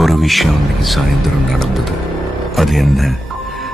ஒரு விஷயம் அன்னைக்கு சாயந்தரம் நடந்தது. அது என்ன?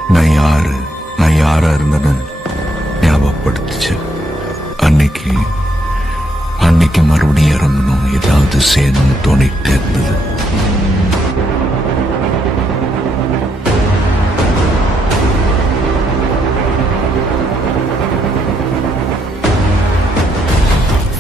நான் யாரு? நான் யாரா இருந்தேன்னு ஞாபகப்படுத்துச்சு. அன்னைக்கு அன்னைக்கு மறுபடியும் இறங்கணும். ஏதாவது செய்யணும்னு தோணிக்கிட்டே இருந்தது.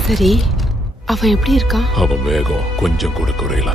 சரி அவன் எப்படி இருக்கான்? அவன் வேகம் கொஞ்சம் கூட குறையல.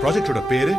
ப்ராஜெக்டோட பேரு